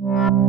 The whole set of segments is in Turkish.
Rahat.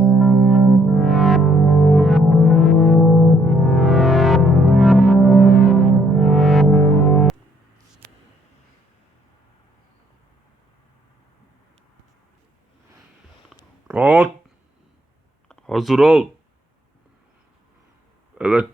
Hazır ol. Evet.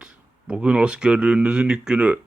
Bugün askerliğinizin ilk günü.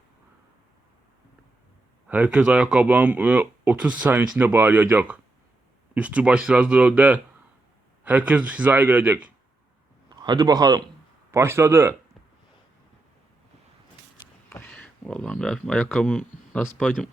Herkes ayakkabılarını 30 saniye içinde bağlayacak. Üstü başı hazır ol de. Herkes hizaya girecek. Hadi bakalım. Başladı. Vallahi ya ayakkabımı nasıl bağlayacağım?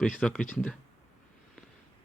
5 dakika içinde.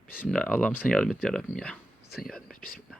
Bismillah. Allah'ım sen yardım et ya Rabbim ya. Sen yardım et. Bismillah.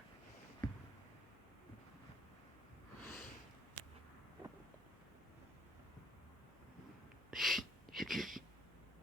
Şşş.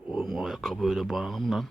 Oğlum o ayakkabı öyle bağlanır mı lan?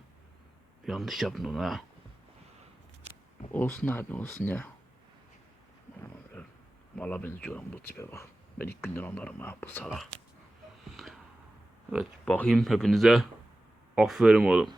Yanlış yaptın onu ha. Olsun abi olsun ya. Valla benziyorum bu tipe bak. Ben ilk günden anlarım ha bu salak. Evet bakayım hepinize. Aferin oğlum.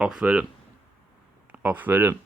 Aferin. Aferin.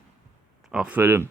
Aferin.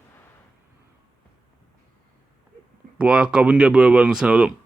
Bu ayakkabın diye böyle bağladın sen oğlum.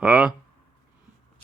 Ha?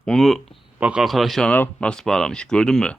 Onu bak arkadaşlarına nasıl bağlamış. Gördün mü?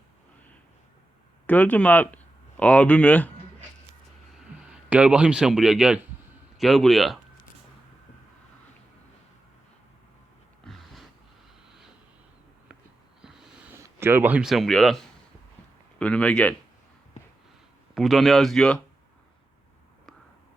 Gördün mü abi? Abi mi? Gel bakayım sen buraya gel. Gel buraya. Gel bakayım sen buraya lan. Önüme gel. Burada ne yazıyor?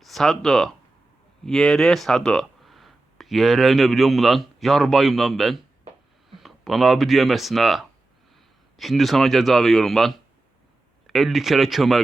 Sado. Yere Sado. Yere ne biliyor musun lan? Yarbayım lan ben. Bana abi diyemezsin ha. Şimdi sana ceza veriyorum lan. 50 kere çömel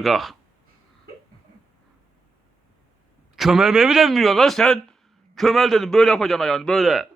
de mi biliyorsun lan sen? Çömel dedim böyle yapacaksın ayağını böyle.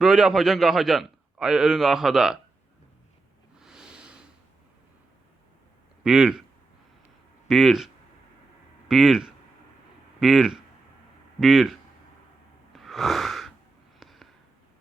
Böyle yapacaksın kalkacaksın. Ay elin arkada. Bir. Bir. Bir. Bir. Bir.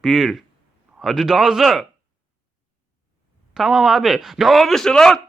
Bir. Hadi daha hızlı. Tamam abi. Ne abisi lan?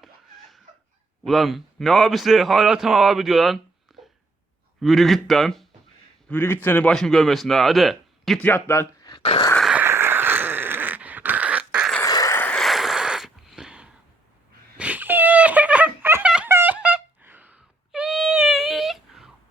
Ulan ne abisi? Hala tamam abi diyor lan. Yürü git lan. Yürü git seni başım görmesin ha. Hadi. Git yat lan.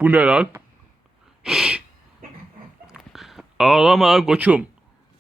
Bu ne lan? Ağlama koçum.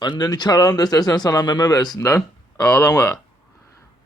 Anneni çağıralım desen sana meme versin lan. Ağlama.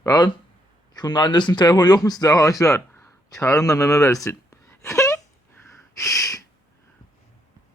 Lan. Şunun annesinin telefonu yok mu size arkadaşlar? Çağırın da meme versin. Şşş.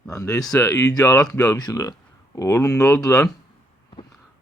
Lan neyse iyice aratmayalım şunu. Oğlum ne oldu lan?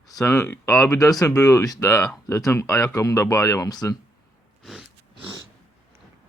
Sen abi dersen böyle olur işte ha. Zaten ayakkabımı da bağlayamamışsın.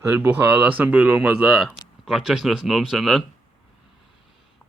Her bu ağlarsan böyle olmaz ha. Kaç yaşındasın oğlum sen lan?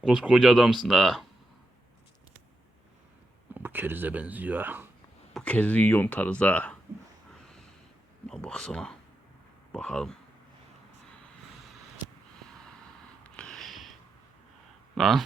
Koskoca adamsın ha. Bu kerize benziyor ha. Bu kerizi yontarız ha. Al baksana. Bakalım. Lan.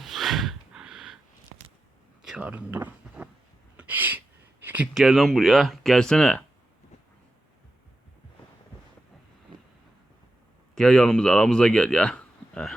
Şşş. Şikik gel lan buraya. Gelsene. Gel yanımıza aramıza gel ya. Heh.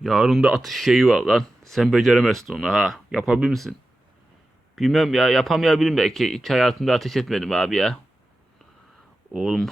Yarın da atış şeyi var lan. Sen beceremezsin onu ha. Yapabilir misin? Bilmem ya yapamayabilirim belki. Hiç hayatımda ateş etmedim abi ya. Oğlum.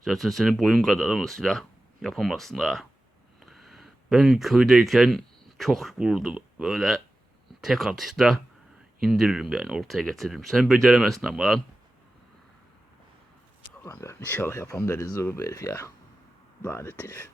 Zaten senin boyun kadar mı silah? Yapamazsın ha. Ben köydeyken çok vurdu böyle tek atışta indiririm yani ortaya getiririm. Sen beceremezsin ama lan. Ben inşallah yapam olur bu herif ya. Lanet herif.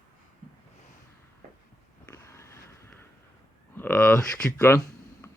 Ah Şikikkan.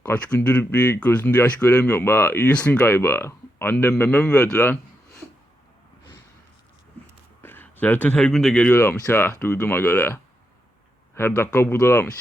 Kaç gündür bir gözünde yaş göremiyorum ha. İyisin galiba. Annem meme mi verdi lan? Zaten her gün de geliyorlarmış ha duyduğuma göre. Her dakika buradalarmış.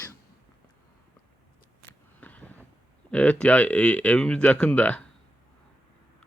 Evet ya e- evimiz yakında.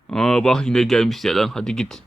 Aa bak yine gelmişler lan hadi git.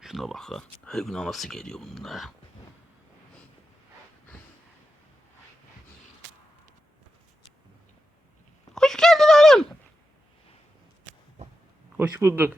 Şuna bak lan. Her gün anası geliyor bununla. Hoş geldin oğlum. Hoş bulduk.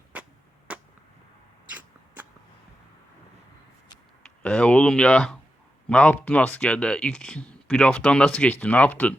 E oğlum ya. Ne yaptın askerde? İlk bir haftan nasıl geçti? Ne yaptın?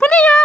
Bu ne ya?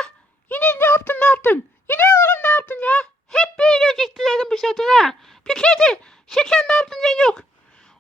Yine ne yaptın ne yaptın? Yine oğlum ne yaptın ya? Hep böyle gittilerin bu şatın ha. Bir kere de şeker ne yaptın diyen yok.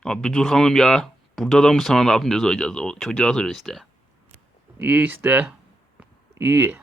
Abi dur hanım ya. Burada da mı sana ne yaptın diye soracağız. O çocuğa soruyor işte. İyi işte. İyi.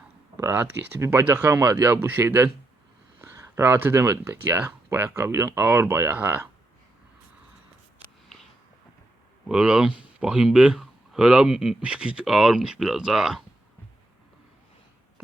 Rahat geçti. Bir bacak vardı ya bu şeyden. Rahat edemedim pek ya. Bu ayakkabıdan ağır baya ha. Böyle bakayım bir. Helalmiş ki ağırmış biraz ha.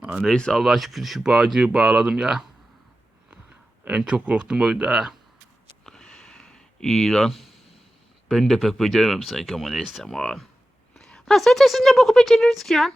ha. Neyse Allah'a şükür şu bağcığı bağladım ya. En çok korktum oydu ha. İyi lan. Ben de pek beceremem sanki ama neyse aman. Lan zaten siz ne boku beceriyorsunuz ki ya?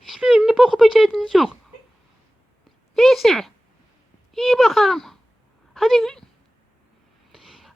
Hiçbir ne boku becerdiğiniz yok. Neyse. İyi bakalım. Hadi.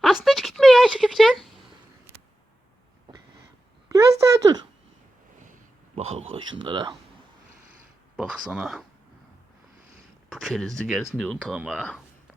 Aslında hiç gitme ya Şükür sen. Biraz daha dur. Bakalım şunlara. Bak sana. Bu kerizli gelsin diye unutalım ha.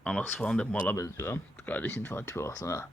Anası falan da mala benziyor. Kardeşin falan tipe baksana.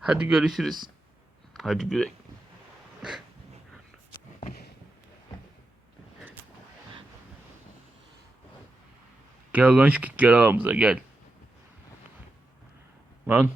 Hadi görüşürüz. Hadi güle. Gel lan şu gel aramıza gel. Lan.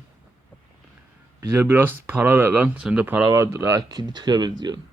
Bize biraz para ver lan. Sende para vardır ha. Çıkıyor benziyorsun.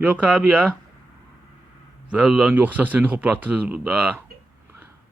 Yok abi ya. Ver lan yoksa seni hoplattırırız burada ha.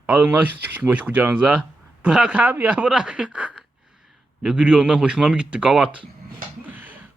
Alın lan şu çıkış boş kucağınıza. Bırak abi ya bırak. ne gülüyorsun lan hoşuna mı gitti gavat.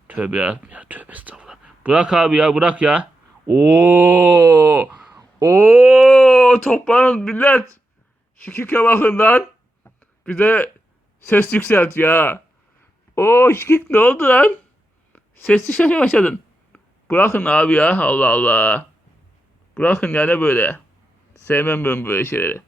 Tövbe ya. Ya tövbe estağfurullah. Bırak abi ya bırak ya. Oo. Oo toplanın millet. Şu kike bakın lan. Bize ses yükselt ya. Oo şikik ne oldu lan? Ses yükselmeye başladın. Bırakın abi ya Allah Allah. Bırakın ya ne böyle. Sevmem ben böyle şeyleri.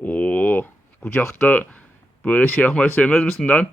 Oo kucakta böyle şey yapmayı sevmez misin lan?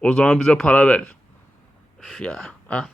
O zaman bize para ver. Üf ya al.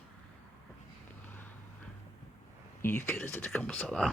İyi keriz dedik ama salağa.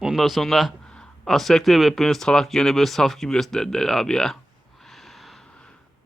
Ondan sonra Aslakta hep beni salak yine böyle saf gibi gösterdiler abi ya.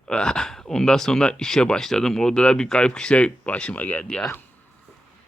Ah, Ondan sonra işe başladım. Orada da bir garip şey başıma geldi ya.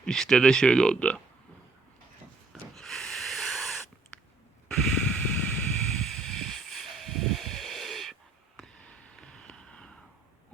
İşte de şöyle oldu.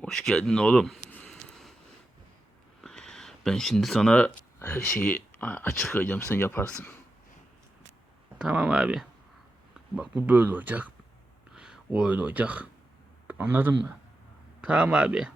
Hoş geldin oğlum. Ben şimdi sana her şeyi açıklayacağım sen yaparsın. Tamam abi. Bak bu böyle olacak. O öyle olacak. Anladın mı? Tamam abi.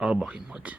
Al bakayım hadi.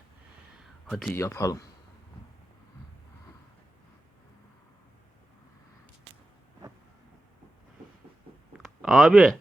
Hadi yapalım. Abi.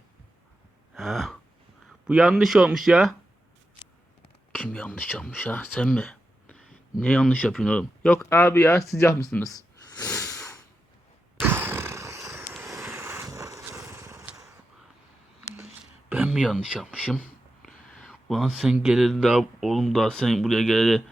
Ha. Bu yanlış olmuş ya. Kim yanlış yapmış ha? Sen mi? Ne yanlış yapıyorsun oğlum? Yok abi ya sıcak mısınız? Ben mi yanlış yapmışım? Ulan sen geleli daha oğlum daha sen buraya geleli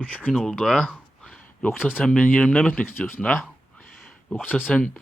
3 gün oldu ha? Yoksa sen beni yerimden mi etmek istiyorsun ha? Yoksa sen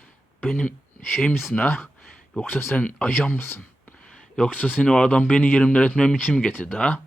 benim şey misin ha? Yoksa sen ajan mısın? Yoksa seni o adam beni yerimden etmem için mi getirdi ha?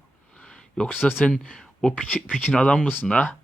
Yoksa sen o piç, piçin adam mısın ha?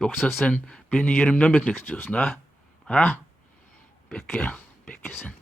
Yoksa sen beni yerimden etmek istiyorsun ha? Ha? Bekle, bekle sen.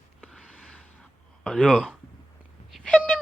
Alo. Efendim.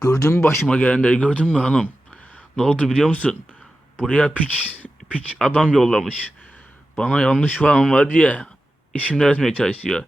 Gördün mü başıma gelenleri gördün mü hanım? Ne oldu biliyor musun? Buraya piç piç adam yollamış. Bana yanlış falan var diye işimden etmeye çalışıyor.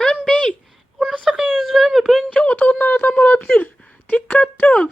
Lan bey. Ona sakın yüz verme. Bence o da onlar adam olabilir. Dikkatli ol.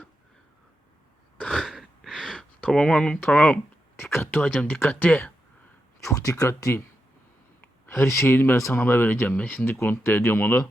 Tamam hanım tamam. Dikkatli olacağım dikkatli. Çok dikkatliyim. Her şeyini ben sana haber vereceğim. Ben şimdi kontrol ediyorum onu.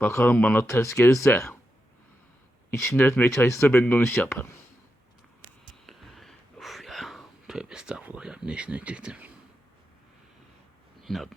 Bakalım bana ters gelirse. İçimde etmeye çalışırsa ben de onu iş yaparım. Of ya. Tövbe estağfurullah ya. Ne işine çektim. İnat.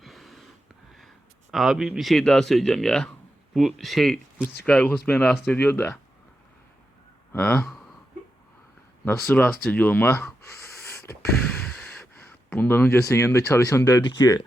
Abi bir şey daha söyleyeceğim ya. Bu şey bu kokusu beni rahatsız ediyor da. Ha? Nasıl rahatsız ediyorum ha? Bundan önce senin yanında çalışan derdi ki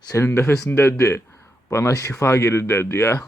senin nefesin derdi. Bana şifa gelir derdi ya.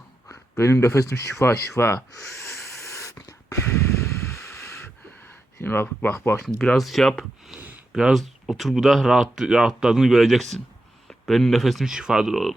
Benim nefesim şifa şifa. Şimdi bak bak bak şimdi biraz şey yap. Biraz otur burada rahat, rahatladığını göreceksin. Benim nefesim şifadır oğlum.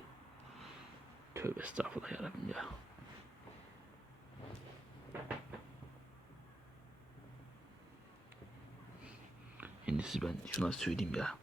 Tövbe estağfurullah yarabbim ya. En iyisi ben şuna söyleyeyim ya.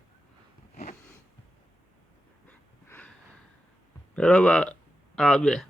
Merhaba abi.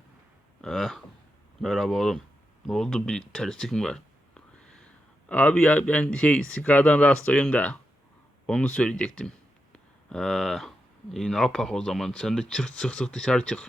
Ah, merhaba oğlum. Ne oldu bir terslik mi var? Abi ya ben şey sigardan rahatsızlıyorum da. Onu söyleyecektim. Ha, iyi ne yapak o zaman? Sen de çık sık sık dışarı çık.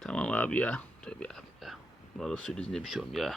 Tamam abi ya. Tabii abi ya. Valla söylediğinde bir şey olmuyor ya.